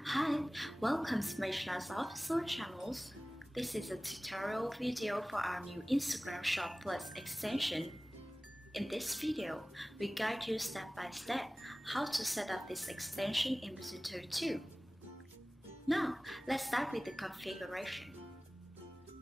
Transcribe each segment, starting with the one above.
Hi, welcome to Magenest's official channels. This is a tutorial video for our new Instagram Shop Plus extension. In this video, we guide you step by step how to set up this extension in Magento 2. Now, let's start with the configuration.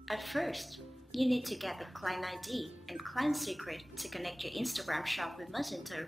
At first, you need to get the client ID and client secret to connect your Instagram shop with Magento.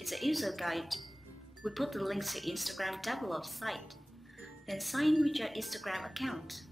It's a user guide we put the links to Instagram develop site. Then sign in with your Instagram account.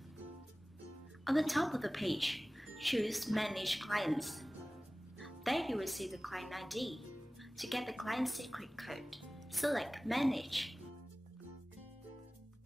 On the top of the page, choose Manage Clients. There you will see the client ID. To get the client secret code, select Manage.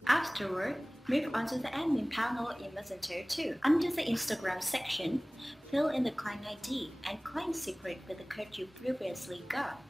Afterward, move on to the admin panel in Magento 2. Under the Instagram section, fill in the client ID and client secret with the code you previously got.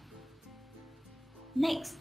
Next,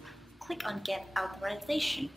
click on Get Authorization.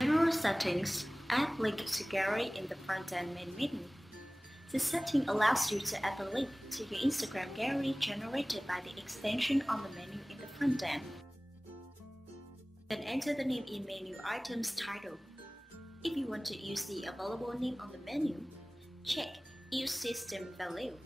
General Settings Add link to gallery in the front-end main menu. This setting allows you to add a link to your Instagram gallery generated by the extension on the menu in the front end. Then enter the name in menu items title. If you want to use the available name on the menu, check Use System Value.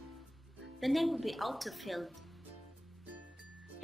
The name will be auto-filled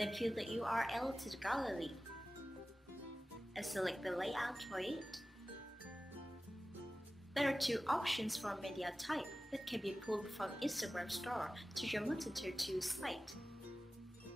then fill the URL to the gallery and select the layout for it. There are two options for media type that can be pulled from Instagram store to your Magento 2 site.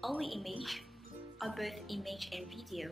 Only image or both image and video.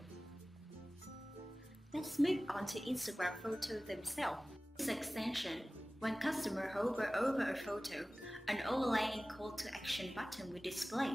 Let's move on to Instagram photos themselves. This extension, when customer hover over a photo, an overlaying call to action button will display.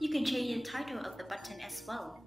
You can change the title of the button as well.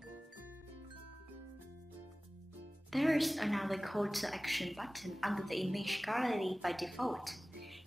There is another call to action button under the image gallery by default.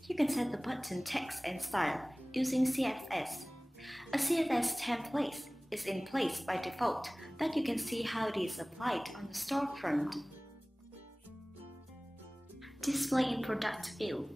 You can set the button text and style using CSS. A CSS template is in place by default that you can see how it is applied on the storefront. Display in product view.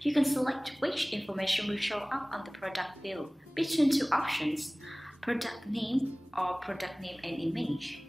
You can select which information will show up on the product view between two options, product name or product name and image.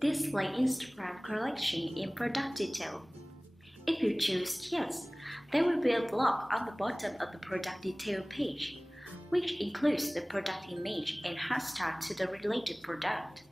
Display Instagram collection in product detail. If you choose yes, there will be a block on the bottom of the product detail page, which includes the product image and hashtag to the related product.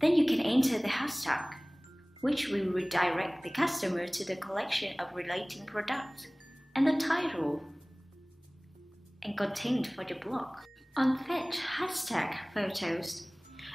Then you can enter the hashtag which will redirect the customer to the collection of relating products, and the title and content for the blog. On Fetch hashtag photos,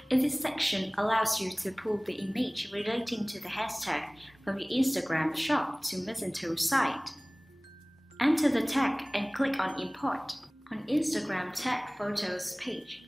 in this section allows you to pull the image relating to the hashtag from your Instagram shop to Magento site. Enter the tag and click on Import. On Instagram tag photos page,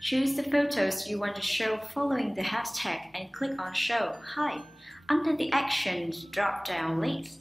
choose the photos you want to show following the hashtag and click on Show Hi under the Actions drop-down list.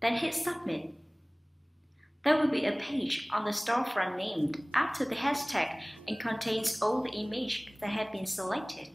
Then hit Submit. There will be a page on the storefront named after the hashtag and contains all the images that have been selected.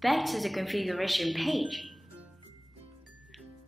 Back to the configuration page.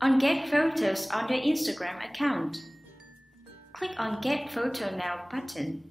On Get Photos on your Instagram account, click on Get Photo Now button.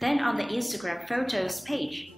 Then on the Instagram Photos page,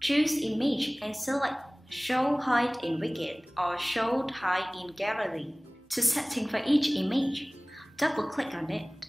choose Image and select Show Hide in Widget or Show Hide in Gallery. To setting for each image, double-click on it.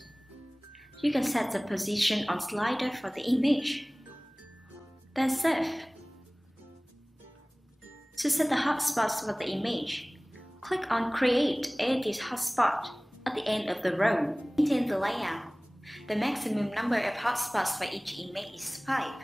You can set the position on slider for the image. Then save. To set the hotspots for the image, click on Create Edit Hotspot at the end of the row. Maintain the layout. The maximum number of hotspots for each image is 5.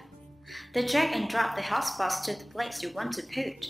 Then drag and drop the hotspots to the place you want to put.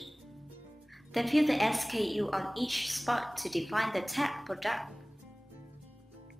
Then fill the SKU on each spot to define the tag product.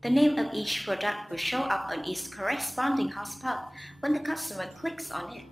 The name of each product will show up on its corresponding hotspot when the customer clicks on it.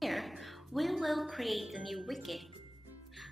Here, we will create a new widget.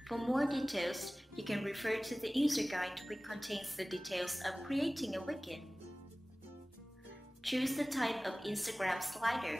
For more details, you can refer to the user guide which contains the details of creating a widget. Choose the type of Instagram slider.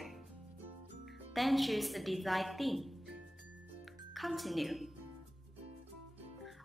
Then choose the design theme. Continue.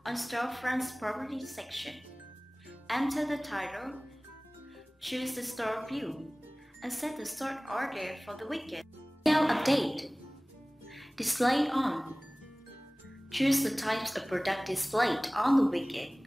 On Storefront's Properties section, enter the title, choose the store view, and set the sort order for the widget. Now update. Display on. Choose the types of product displayed on the widget.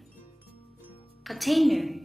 Container.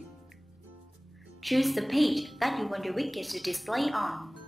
Choose the page that you want your widget to display on.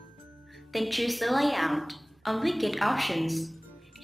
Then choose the layout. On widget options,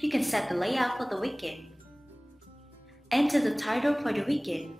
you can set the layout for the widget. Enter the title for the widget.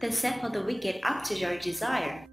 Then set for the widget up to your desire.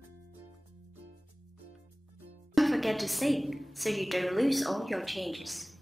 Don't forget to save so you don't lose all your changes.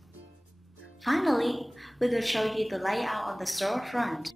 Finally, we will show you the layout on the storefront.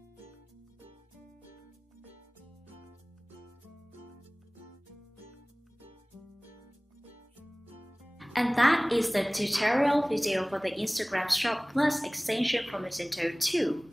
And that is the tutorial video for the Instagram Shop Plus extension for Magento 2.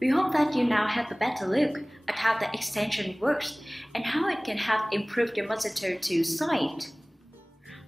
We hope that you now have a better look at how the extension works and how it can help improve your Magento 2 site.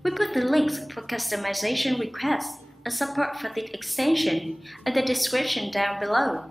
We put the links for customization requests and support for the extension in the description down below.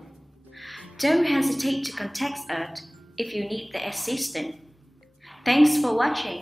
Don't hesitate to contact us if you need the assistance. Thanks for watching.